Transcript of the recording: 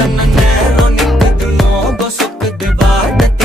ತನ್ನ ನೇರೋ ನಿಂತಿದ್ದು ನೋಗೋ ಸುಖ ದಿವಾಡತ